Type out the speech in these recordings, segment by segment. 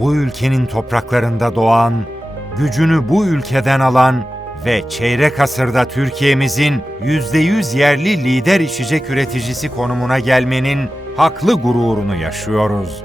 bu ülkenin topraklarında doğan, gücünü bu ülkeden alan ve çeyrek asırda Türkiye'mizin %100 yerli lider içecek üreticisi konumuna gelmenin haklı gururunu yaşıyoruz.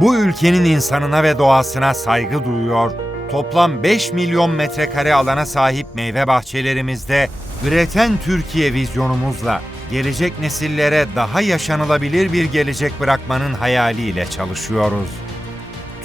Bu ülkenin insanına ve doğasına saygı duyuyor, toplam 5 milyon metrekare alana sahip meyve bahçelerimizde üreten Türkiye vizyonumuzla gelecek nesillere daha yaşanılabilir bir gelecek bırakmanın hayaliyle çalışıyoruz.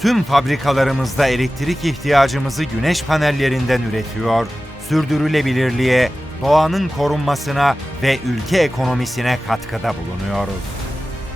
Tüm fabrikalarımızda elektrik ihtiyacımızı güneş panellerinden üretiyor, sürdürülebilirliğe, doğanın korunmasına ve ülke ekonomisine katkıda bulunuyoruz.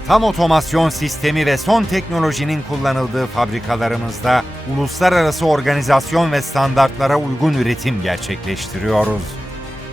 Tam otomasyon sistemi ve son teknolojinin kullanıldığı fabrikalarımızda uluslararası organizasyon ve standartlara uygun üretim gerçekleştiriyoruz.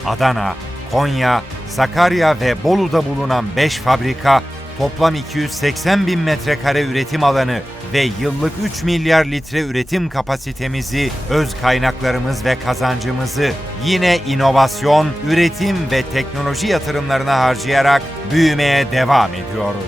Adana, Konya, Sakarya ve Bolu'da bulunan 5 fabrika toplam 280 bin metrekare üretim alanı ve yıllık 3 milyar litre üretim kapasitemizi, öz kaynaklarımız ve kazancımızı yine inovasyon, üretim ve teknoloji yatırımlarına harcayarak büyümeye devam ediyoruz.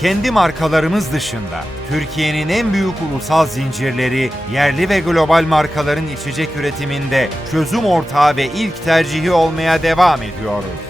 Kendi markalarımız dışında Türkiye'nin en büyük ulusal zincirleri, yerli ve global markaların içecek üretiminde çözüm ortağı ve ilk tercihi olmaya devam ediyoruz.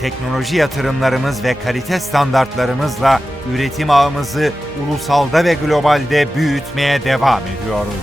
Teknoloji yatırımlarımız ve kalite standartlarımızla üretim ağımızı ulusalda ve globalde büyütmeye devam ediyoruz.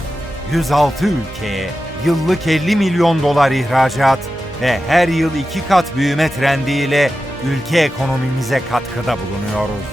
106 ülkeye yıllık 50 milyon dolar ihracat ve her yıl iki kat büyüme trendiyle ülke ekonomimize katkıda bulunuyoruz.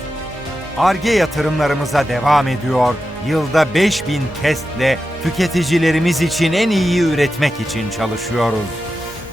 ARGE yatırımlarımıza devam ediyor. Yılda 5000 testle tüketicilerimiz için en iyi üretmek için çalışıyoruz.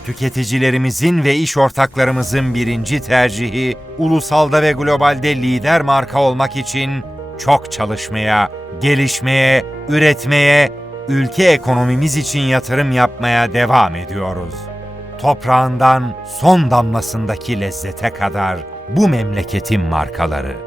Tüketicilerimizin ve iş ortaklarımızın birinci tercihi ulusalda ve globalde lider marka olmak için çok çalışmaya, gelişmeye, üretmeye, ülke ekonomimiz için yatırım yapmaya devam ediyoruz. Toprağından son damlasındaki lezzete kadar bu memleketin markaları.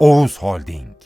Oğuz Holding